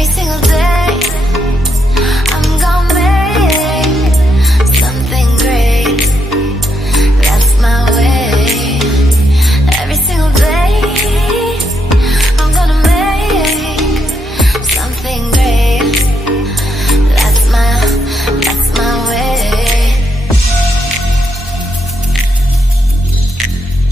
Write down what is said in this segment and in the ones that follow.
every single day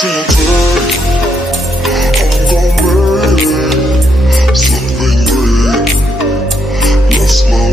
Something great That's my